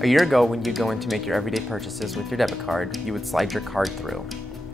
A year ago, when you'd go in to make your everyday purchases with your debit card, you would slide your card through.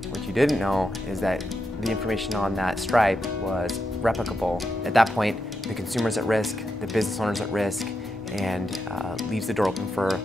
What you didn't know is that the information on that stripe was replicable. At that point, the consumer's at risk, the business owner's at risk, and uh, leaves the door open for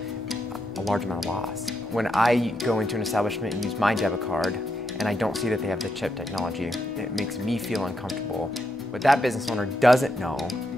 a large amount of loss. When I go into an establishment and use my debit card, and I don't see that they have the chip technology, it makes me feel uncomfortable. What that business owner doesn't know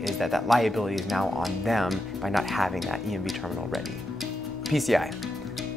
is that that liability is now on them by not having that EMV terminal ready. PCI.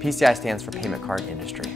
PCI stands for Payment Card Industry.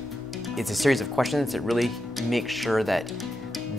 It's a series of questions that really make sure that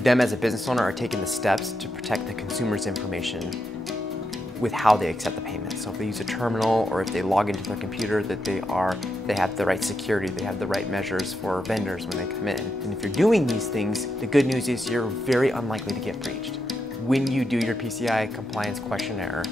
them as a business owner are taking the steps to protect the consumer's information with how they accept the payment. So if they use a terminal or if they log into their computer that they are, they have the right security, they have the right measures for vendors when they come in. And if you're doing these things, the good news is you're very unlikely to get breached. When you do your PCI compliance questionnaire,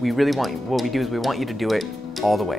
we really want, what we do is we want you to do it all the way.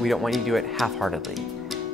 We don't want you to do it half-heartedly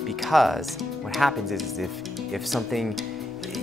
because what happens is, is if, if something,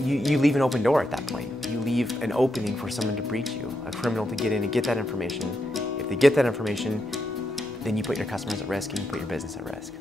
you, you leave an open door at that point. You leave an opening for someone to breach you, a criminal to get in and get that information. If they get that information, then you put your customers at risk and you put your business at risk.